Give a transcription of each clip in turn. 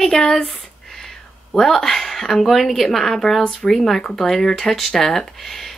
Hey guys! Well, I'm going to get my eyebrows re-microbladed or touched up.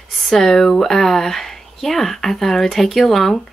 So, uh, yeah, I thought I would take you along.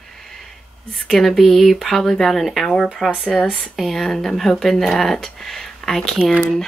It's going to be probably about an hour process and I'm hoping that I can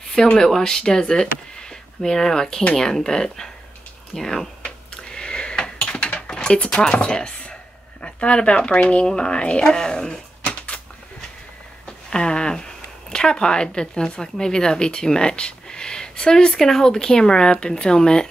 film it while she does it. I mean, I know I can, but, you know, it's a process. I thought about bringing my, um, uh, tripod, but then I was like, maybe that'll be too much. So I'm just gonna hold the camera up and film it.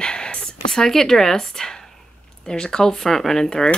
So I get dressed. There's a cold front running through.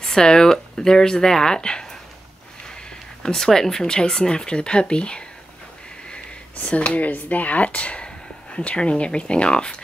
So there's that. I'm sweating from chasing after the puppy. So there is that. I'm turning everything off.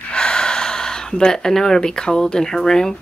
But I know it'll be cold in her room.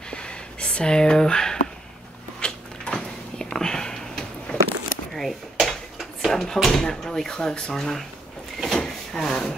So, yeah. Alright. So I'm holding that really close, aren't I? Um,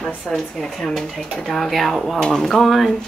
my son's going to come and take the dog out while I'm gone.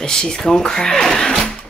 But she's going to cry.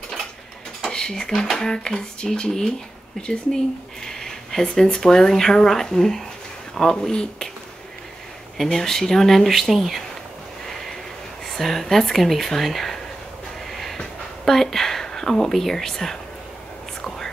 She's going to cry because Gigi, which is me, has been spoiling her rotten all week. And now she don't understand. So that's going to be fun. But I won't be here, so score.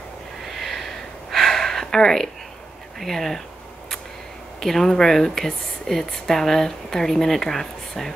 All right, I gotta get on the road because it's about a 30 minute drive. So,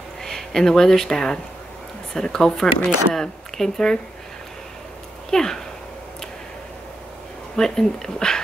and the weather's bad. so a cold front uh, came through. Yeah. What in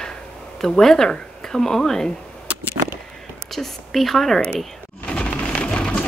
the weather? Come on. Just be hot already.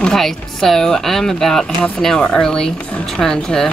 Okay, so I'm about half an hour early. I'm trying to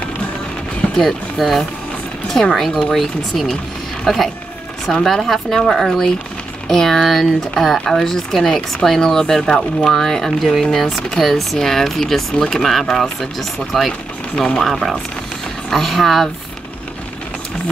get the camera angle where you can see me. Okay, so I'm about a half an hour early and uh, I was just going to explain a little bit about why I'm doing this because, you know, if you just look at my eyebrows, they just look like normal eyebrows. I have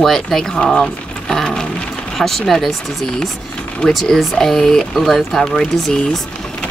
what they call um, Hashimoto's disease, which is a low thyroid disease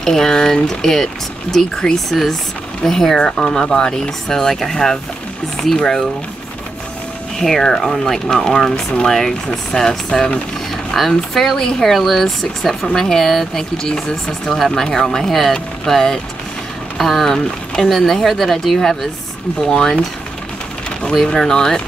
and it decreases the hair on my body. So like I have zero hair on like my arms and legs and stuff. So I'm, I'm fairly hairless except for my head. Thank you, Jesus. I still have my hair on my head. But, um, and then the hair that I do have is blonde, believe it or not.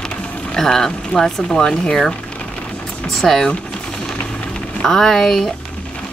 Uh, lots of blonde hair. So I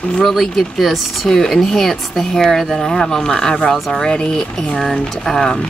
really get this to enhance the hair that I have on my eyebrows already and um,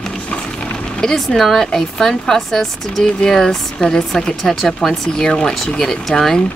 it is not a fun process to do this, but it's like a touch-up once a year once you get it done.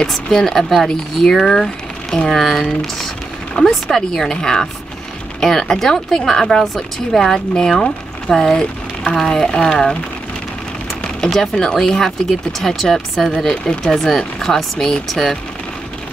It's been about a year and almost about a year and a half. And I don't think my eyebrows look too bad now, but I, uh, I definitely have to get the touch-up so that it, it doesn't cost me to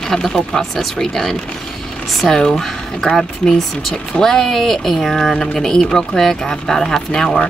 have the whole process redone. So I grabbed me some Chick-fil-A and I'm gonna eat real quick. I have about a half an hour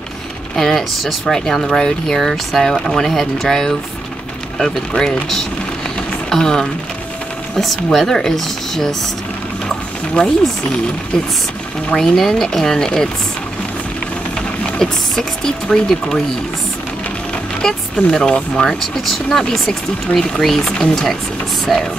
and it's just right down the road here. So I went ahead and drove over the bridge. Um, this weather is just crazy. It's raining and it's it's 63 degrees. It's the middle of March. It should not be 63 degrees in Texas, so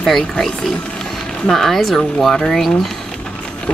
very crazy. My eyes are watering,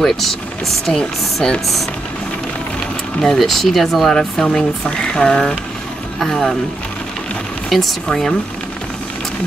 which stinks since I know that she does a lot of filming for her um, Instagram,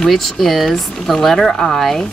which is the letter I,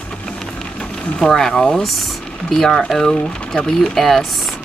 brows, B-R-O-W-S,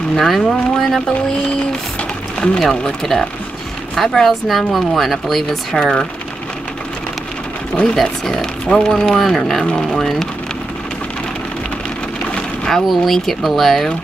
911, I believe. I'm to look it up. Eyebrows 911, I believe is her. I believe that's it. 411 or 911. I will link it below.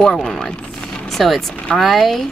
Four one one. So it's I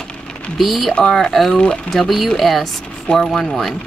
B R O W S four one one.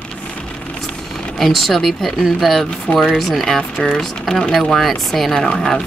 And she'll be putting the befores and afters. I don't know why it's saying I don't have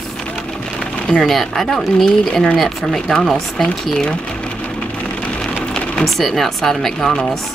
internet. I don't need internet for McDonald's. Thank you. I'm sitting outside of McDonald's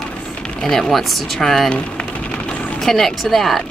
and it wants to try and connect to that.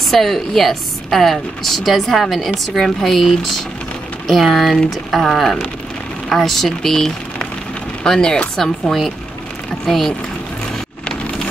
So yes, um, she does have an Instagram page and um, I should be on there at some point, I think.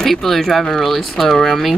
People are driving really slow around me.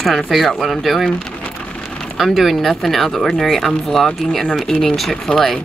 Trying to figure out what I'm doing. I'm doing nothing out of the ordinary. I'm vlogging and I'm eating Chick-fil-A.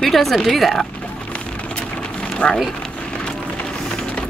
Who doesn't do that? Right?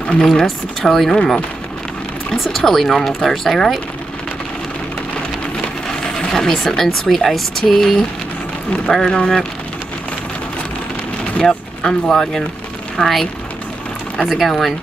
I mean, that's totally normal. It's a totally normal Thursday, right? Me some unsweet iced tea with the bird on it. Yep, I'm vlogging. Hi. How's it going?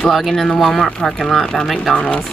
Vlogging in the Walmart parking lot by McDonald's.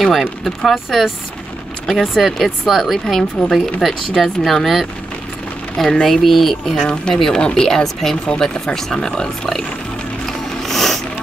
Anyway, the process, like I said, it's slightly painful, but she does numb it. And maybe, you know, maybe it won't be as painful, but the first time it was like,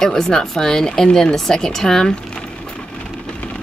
it was not fun. And then the second time,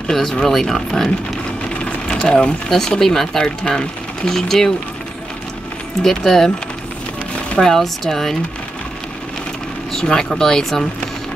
it was really not fun. So, this will be my third time. Because you do get the brows done. She microblades them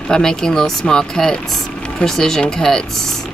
by making little small cuts, precision cuts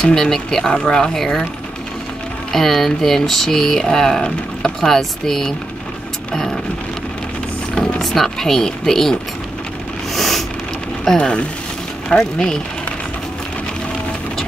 to mimic the eyebrow hair. And then she uh, applies the, um, it's not paint, the ink. Um, pardon me.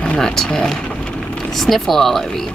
Try not to sniffle all over you.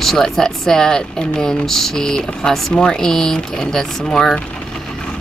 She lets that set and then she applies some more ink and does some more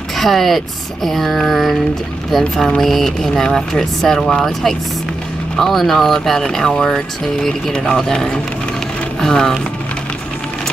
cuts and then finally, you know, after it's set a while, it takes all in all about an hour or two to get it all done. Um,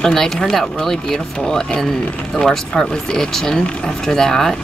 and they turned out really beautiful and the worst part was the itching after that.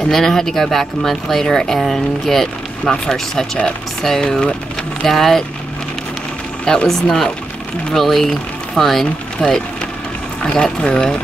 And then I had to go back a month later and get my first touch-up. So that that was not really fun, but I got through it.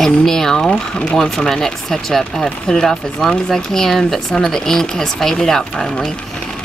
And now I'm going for my next touch-up. I have put it off as long as I can, but some of the ink has faded out finally.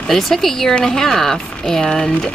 But it took a year and a half, and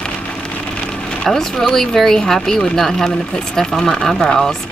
I was really very happy with not having to put stuff on my eyebrows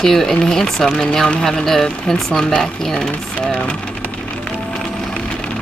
to enhance them, and now I'm having to pencil them back in, so.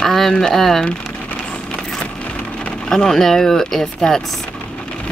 I'm, um, I don't know if that's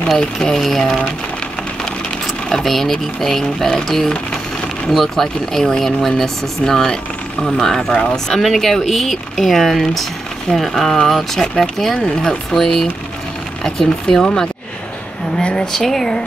like a, uh, a vanity thing, but I do look like an alien when this is not on my eyebrows. I'm gonna go eat and then I'll check back in and hopefully I can film. I'm in the chair.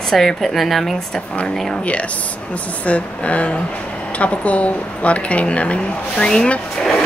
So you're putting the numbing stuff on now? Yes. This is the um, topical lidocaine numbing cream.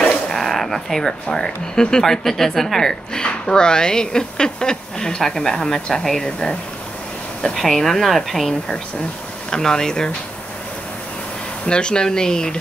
My favorite part. part that doesn't hurt. Right. I've been talking about how much I hated the the pain. I'm not a pain person. I'm not either. There's no need.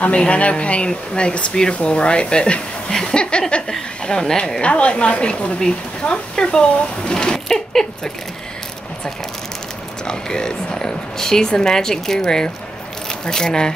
I mean, I know pain makes beautiful, right? But I don't know. I like my people to be comfortable. it's okay. It's okay. It's all good. So, she's the magic guru. We're gonna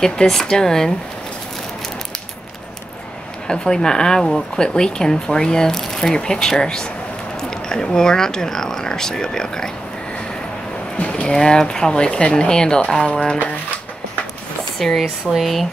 get this done. Hopefully my eye will quit leaking for you for your pictures. Well, we're not doing eyeliner, so you'll be okay. Yeah, probably couldn't handle eyeliner seriously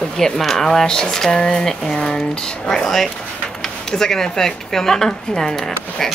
would get my eyelashes done and... Bright light. Is that going to affect filming? Uh -uh. No, no. Okay.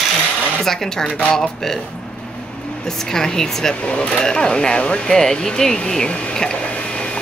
Because I can turn it off, but this kind of heats it up a little bit. Oh, no. We're good. You do you. Okay.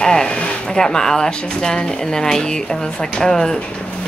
Um, I got my eyelashes done, and then I, I was like, oh,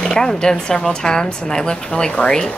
I got them done several times, and they looked really great.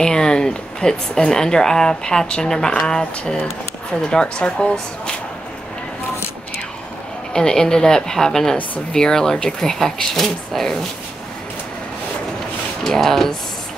And puts an under eye patch under my eye to for the dark circles and it ended up having a severe allergic reaction. So, yeah, I was,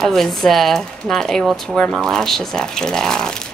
I was uh, not able to wear my lashes after that.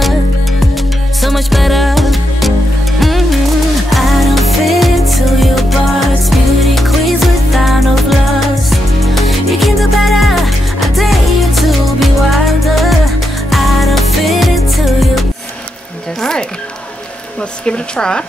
let's give it a try.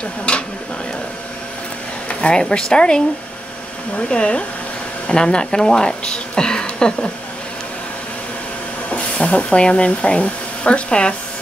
Don't have that many my, uh, All right, we're starting, Here we go. and I'm not gonna watch. so hopefully I'm in frame. First pass.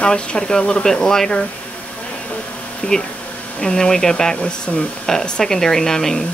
I always try to go a little bit lighter to get, and then we go back with some uh, secondary numbing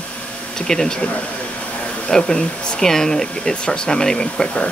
to get into the open skin. It, it starts numbing even quicker.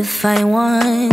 If I want.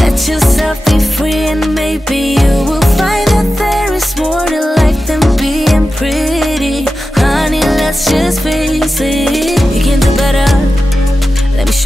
Let yourself be free, and maybe you will find that there is more to life than being pretty. Honey, let's just face it.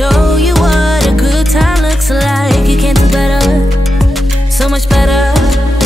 Show you what a good time looks like. You can do better, so much better.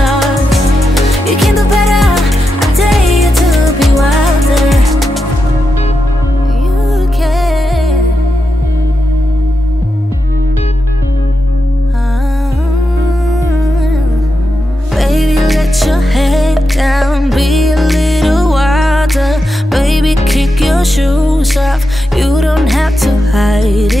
Your head down, be a little wilder. Baby, kick your shoes off. You don't have to hide it.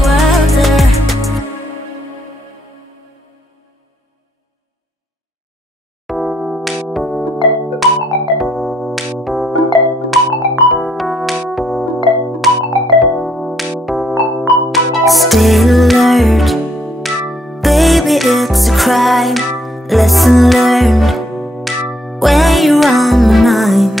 Lesson learned. When you're on my mind,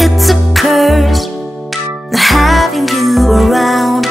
it's a curse. Not having you around.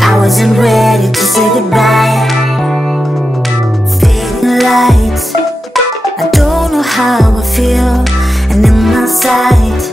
I wasn't ready to say goodbye. Fading lights. I don't know how I feel, and in my sight,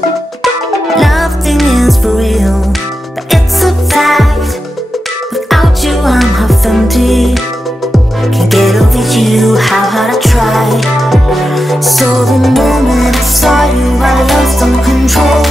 you, how hard I try. So the moment I saw you, I lost some control.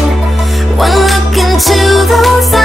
One look into those eyes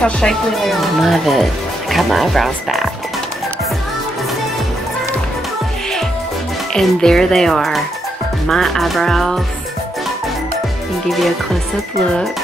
how shapely they are. Love it. I got my eyebrows back. And there they are. My eyebrows. And give you a close-up look.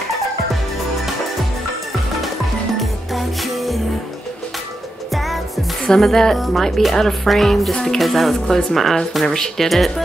Some of that might be out of frame just because I was closing my eyes whenever she did it.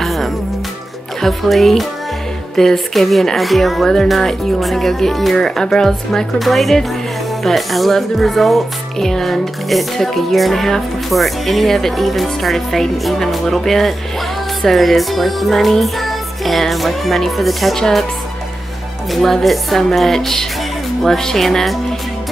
Um, hopefully this gave you an idea of whether or not you want to go get your eyebrows microbladed. But I love the results and it took a year and a half before any of it even started fading even a little bit. So it is worth the money and worth the money for the touch-ups. Love it so much. Love Shanna.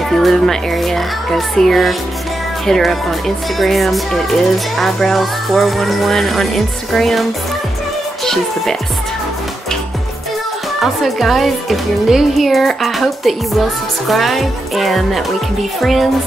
If you live in my area, go see her. Hit her up on Instagram. It is ibrows411 on Instagram. She's the best. Also guys, if you're new here, I hope that you will subscribe and that we can be friends.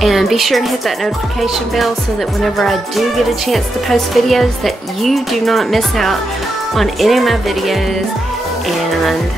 And be sure and hit that notification bell so that whenever I do get a chance to post videos that you do not miss out on any of my videos. And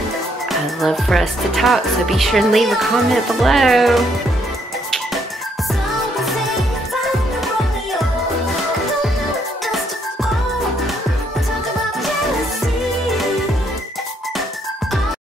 I love for us to talk, so be sure and leave a comment below.